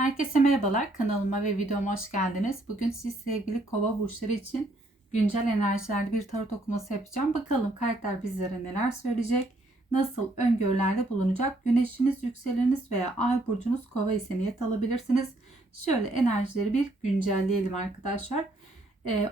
Herkese merhabalar. Kanalıma ve videoma hoş geldiniz. Bugün siz sevgili kova burçları için güncel enerjilerle bir tarot okuması yapacağım. Bakalım kartlar bizlere neler söyleyecek? Nasıl öngörülerde bulunacak? Güneşiniz, yükseleniniz veya ay burcunuz kova ise niyet alabilirsiniz. Şöyle enerjileri bir güncelleyelim arkadaşlar.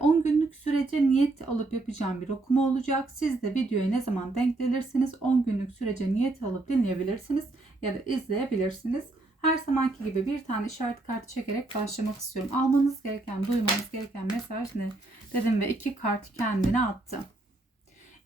10 günlük sürece niyet alıp yapacağım bir okuma olacak. Siz de videoya ne zaman denk gelirsiniz 10 günlük sürece niyet alıp dinleyebilirsiniz ya da izleyebilirsiniz. Her zamanki gibi bir tane işaret kartı çekerek başlamak istiyorum. Almanız gereken, duymanız gereken mesaj ne? Dedim ve iki kart kendine attı.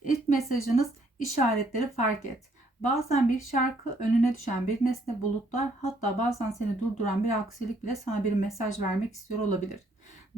İlk mesajınız işaretleri fark et. Bazen bir şarkı önüne düşen bir nesne bulutlar hatta bazen seni durduran bir aksilik bile sana bir mesaj vermek istiyor olabilir.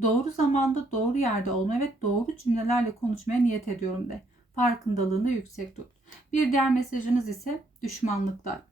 Doğru zamanda doğru yerde olma ve doğru cümlelerle konuşmaya niyet ediyorum de. Farkındalığını yüksek tut. Bir diğer mesajınız ise düşmanlıklar.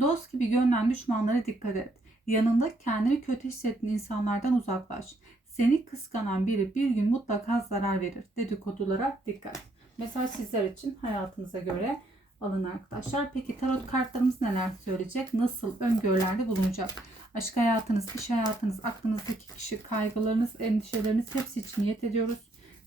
Dost gibi görünen düşmanlara dikkat et. Yanında kendini kötü hissettiğin insanlardan uzaklaş. Seni kıskanan biri bir gün mutlaka zarar verir. Dedikodulara dikkat. Mesaj sizler için hayatınıza göre alın arkadaşlar. Peki tarot kartlarımız neler söyleyecek? Nasıl öngörülerde bulunacak? Aşk hayatınız, iş hayatınız, aklınızdaki kişi, kaygılarınız, endişeleriniz hepsi için niyet ediyoruz.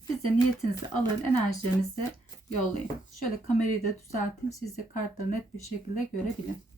Siz de niyetinizi alın, enerjilerinizi yollayın. Şöyle kamerayı da düzelteyim. Siz de kartları net bir şekilde görebilin.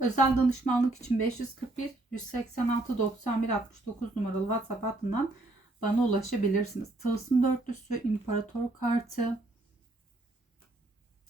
Özel danışmanlık için 541 186 91 69 numaralı WhatsApp hattından bana ulaşabilirsiniz. Tılsım dörtlüsü, imparator kartı,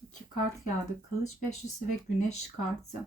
iki kart geldi. Kılıç beşlisi ve güneş kartı.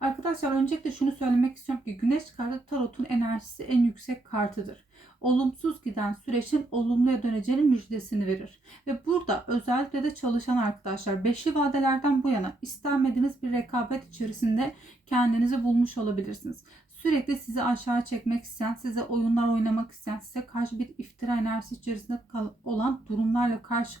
Arkadaşlar öncelikle şunu söylemek istiyorum ki güneş kartı tarotun enerjisi en yüksek kartıdır. Olumsuz giden süreçin olumluya döneceğinin müjdesini verir. Ve burada özellikle de çalışan arkadaşlar beşli vadelerden bu yana istenmediğiniz bir rekabet içerisinde kendinizi bulmuş olabilirsiniz. Sürekli sizi aşağı çekmek isteyen, size oyunlar oynamak isteyen, size karşı bir iftira enerjisi içerisinde olan durumlarla karşı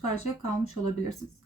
karşıya kalmış olabilirsiniz.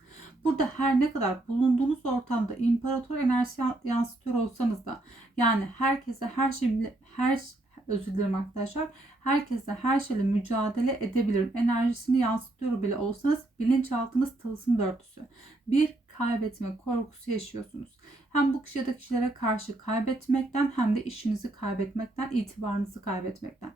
Burada her ne kadar bulunduğunuz ortamda imparator enerjisi yansıtıyor olsanız da yani herkese her şey her özür dilerim arkadaşlar. Herkese her şeyle mücadele edebilirim. Enerjisini yansıtıyor bile olsanız bilinçaltınız tılsım dörtlüsü. Bir kaybetme korkusu yaşıyorsunuz. Hem bu kişi ya da kişilere karşı kaybetmekten hem de işinizi kaybetmekten, itibarınızı kaybetmekten.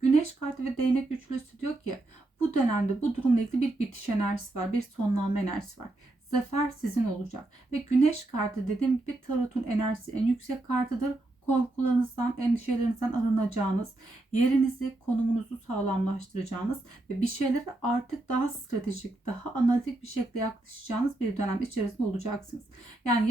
Güneş kartı ve değnek üçlüsü diyor ki bu dönemde bu durumla ilgili bir bitiş enerjisi var, bir sonlanma enerjisi var. Zafer sizin olacak. Ve güneş kartı dediğim gibi tarotun enerjisi en yüksek kartıdır korkularınızdan, endişelerinizden arınacağınız, yerinizi, konumunuzu sağlamlaştıracağınız ve bir şeylere artık daha stratejik, daha analitik bir şekilde yaklaşacağınız bir dönem içerisinde olacaksınız. Yani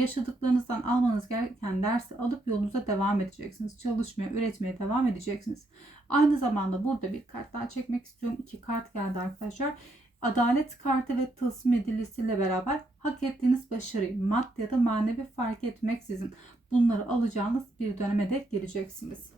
yaşadıklarınızdan almanız gereken dersi alıp yolunuza devam edeceksiniz. Çalışmaya, üretmeye devam edeceksiniz. Aynı zamanda burada bir kart daha çekmek istiyorum. İki kart geldi arkadaşlar. Adalet kartı ve tılsım edilisiyle beraber hak ettiğiniz başarıyı maddi ya da manevi fark etmeksizin bunları alacağınız bir döneme de geleceksiniz.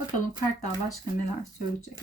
Bakalım kartlar başka neler söyleyecek.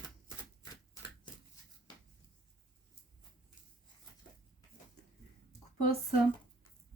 Kupası,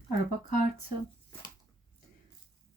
araba kartı,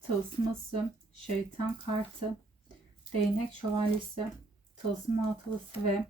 tılsması, şeytan kartı, değnek şövalyesi, tılsım altılısı ve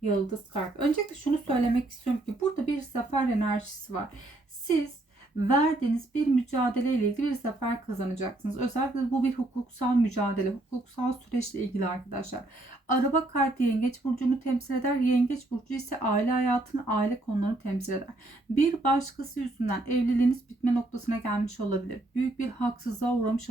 yıldız kart. Öncelikle şunu söylemek istiyorum ki burada bir zafer enerjisi var. Siz verdiğiniz bir mücadele ile ilgili bir zafer kazanacaksınız. Özellikle bu bir hukuksal mücadele, hukuksal süreçle ilgili arkadaşlar. Araba kartı yengeç burcunu temsil eder. Yengeç burcu ise aile hayatını, aile konularını temsil eder. Bir başkası yüzünden evliliğiniz bitme noktasına gelmiş olabilir. Büyük bir haksızlığa uğramış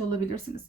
olabilirsiniz.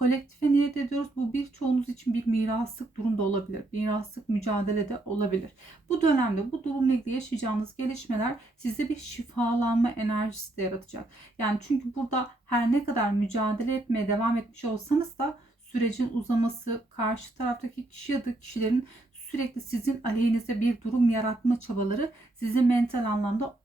Kolektife niyet ediyoruz. Bu birçoğunuz için bir miraslık durumda olabilir. Miraslık mücadele de olabilir. Bu dönemde bu durumla ilgili yaşayacağınız gelişmeler size bir şifalanma enerjisi de yaratacak. Yani çünkü burada her ne kadar mücadele etmeye devam etmiş olsanız da sürecin uzaması, karşı taraftaki kişi ya da kişilerin sürekli sizin aleyhinize bir durum yaratma çabaları sizi mental anlamda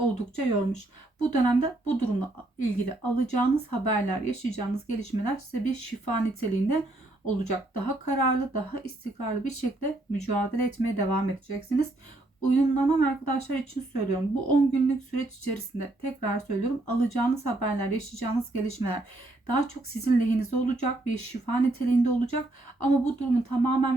oldukça yormuş. Bu dönemde bu durumla ilgili alacağınız haberler, yaşayacağınız gelişmeler size bir şifa niteliğinde olacak. Daha kararlı, daha istikrarlı bir şekilde mücadele etmeye devam edeceksiniz. Uyumlanan arkadaşlar için söylüyorum. Bu 10 günlük süreç içerisinde tekrar söylüyorum. Alacağınız haberler, yaşayacağınız gelişmeler daha çok sizin lehinize olacak. Bir şifa niteliğinde olacak. Ama bu durumun tamamen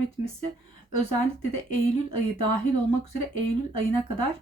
bitmesi özellikle de Eylül ayı dahil olmak üzere Eylül ayına kadar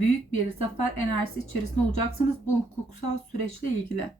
büyük bir zafer enerjisi içerisinde olacaksınız bu hukuksal süreçle ilgili.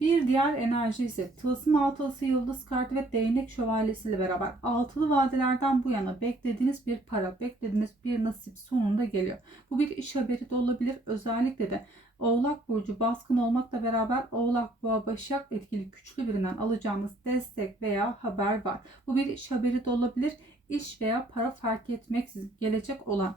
Bir diğer enerji ise tılsım altılısı yıldız kartı ve değnek şövalyesi ile beraber altılı vadelerden bu yana beklediğiniz bir para, beklediğiniz bir nasip sonunda geliyor. Bu bir iş haberi de olabilir. Özellikle de Oğlak Burcu baskın olmakla beraber Oğlak Boğa Başak etkili güçlü birinden alacağınız destek veya haber var. Bu bir iş haberi de olabilir. İş veya para fark etmeksizin gelecek olan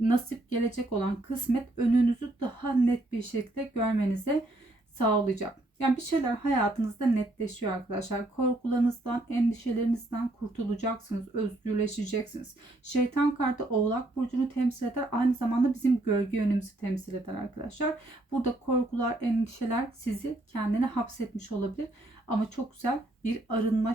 nasip gelecek olan kısmet önünüzü daha net bir şekilde görmenize sağlayacak. Yani bir şeyler hayatınızda netleşiyor arkadaşlar. Korkularınızdan, endişelerinizden kurtulacaksınız, özgürleşeceksiniz. Şeytan kartı Oğlak burcunu temsil eder. Aynı zamanda bizim gölge yönümüzü temsil eder arkadaşlar. Burada korkular, endişeler sizi kendine hapsetmiş olabilir. Ama çok güzel bir arınma,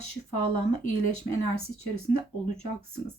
şifalanma, iyileşme enerjisi içerisinde olacaksınız.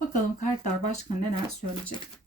Bakalım kartlar başka neler söyleyecek.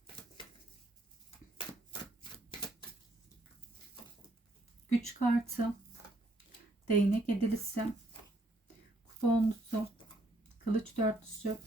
Güç kartı, değnek edilisi, kuponlusu, kılıç dörtlüsü,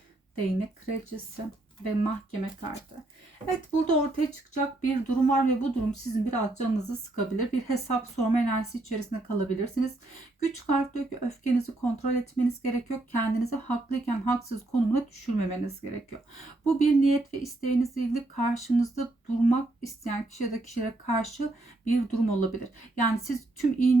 değnek kraliçesi ve mahkeme kartı. Evet burada ortaya çıkacak bir durum var ve bu durum sizin biraz canınızı sıkabilir. Bir hesap sorma enerjisi içerisinde kalabilirsiniz. Güç kartı diyor ki öfkenizi kontrol etmeniz gerekiyor. Kendinizi haklıyken haksız konumuna düşürmemeniz gerekiyor. Bu bir niyet ve isteğinizle ilgili karşınızda durmak isteyen kişi ya da kişilere karşı bir durum olabilir. Yani siz tüm iyi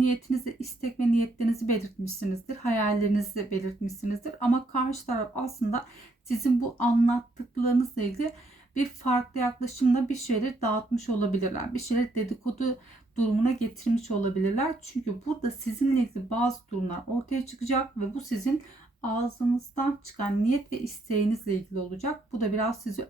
niyetinizle istek ve niyetlerinizi belirtmişsinizdir. Hayallerinizi belirtmişsinizdir. Ama karşı taraf aslında sizin bu anlattıklarınızla ilgili bir farklı yaklaşımla bir şeyleri dağıtmış olabilirler. Bir şeyleri dedikodu durumuna getirmiş olabilirler. Çünkü burada sizinle ilgili bazı durumlar ortaya çıkacak ve bu sizin ağzınızdan çıkan niyet ve isteğinizle ilgili olacak. Bu da biraz sizi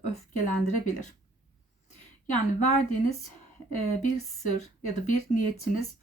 öfkelendirebilir. Yani verdiğiniz e, bir sır ya da bir niyetiniz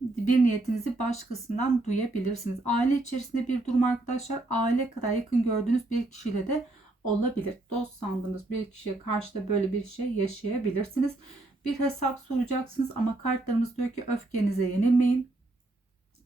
bir niyetinizi başkasından duyabilirsiniz. Aile içerisinde bir durum arkadaşlar aile kadar yakın gördüğünüz bir kişiyle de olabilir. Dost sandığınız bir kişiye karşı da böyle bir şey yaşayabilirsiniz. Bir hesap soracaksınız ama kartlarımız diyor ki öfkenize yenilmeyin.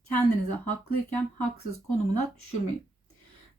Kendinize haklıyken haksız konumuna düşürmeyin.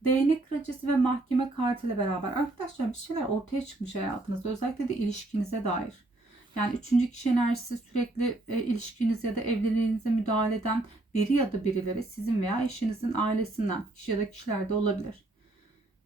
Değnek kraliçesi ve mahkeme kartıyla beraber arkadaşlar bir şeyler ortaya çıkmış hayatınızda. Özellikle de ilişkinize dair. Yani üçüncü kişi enerjisi sürekli e, ilişkiniz ya da evliliğinize müdahale eden biri ya da birileri sizin veya eşinizin ailesinden kişi ya da kişilerde olabilir.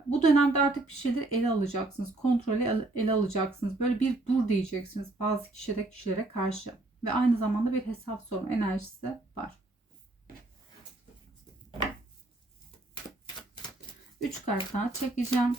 Bu dönemde artık bir şeyleri ele alacaksınız. Kontrolü ele alacaksınız. Böyle bir dur diyeceksiniz bazı kişilere kişilere karşı. Ve aynı zamanda bir hesap sorma enerjisi var. Üç kart daha çekeceğim.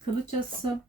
Kılıç ası,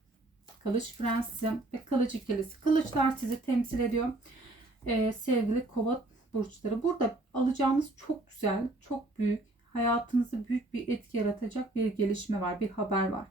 kılıç prensi ve kılıç ikilisi. Kılıçlar sizi temsil ediyor. Ee, sevgili kova burçları. Burada alacağımız çok güzel, çok büyük hayatınızı büyük bir etki yaratacak bir gelişme var, bir haber var.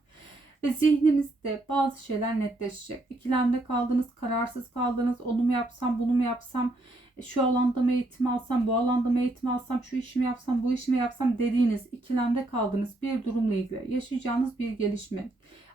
Ve zihninizde bazı şeyler netleşecek. İkilemde kaldınız, kararsız kaldınız, onu mu yapsam, bunu mu yapsam, e, şu alanda mı eğitim alsam, bu alanda mı eğitim alsam, şu işimi yapsam, bu işimi yapsam dediğiniz, ikilemde kaldığınız bir durumla ilgili yaşayacağınız bir gelişme,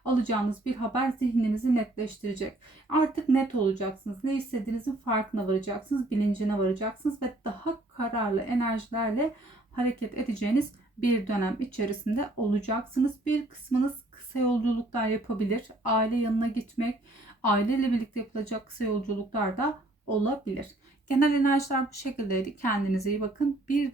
alacağınız bir haber zihninizi netleştirecek. Artık net olacaksınız. Ne istediğinizin farkına varacaksınız, bilincine varacaksınız ve daha kararlı enerjilerle hareket edeceğiniz bir dönem içerisinde olacaksınız. Bir kısmınız kısa yolculuklar yapabilir. Aile yanına gitmek, aileyle birlikte yapılacak kısa yolculuklar da olabilir. Genel enerjiler bu şekildeydi. Kendinize iyi bakın. Bir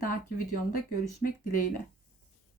dahaki videomda görüşmek dileğiyle.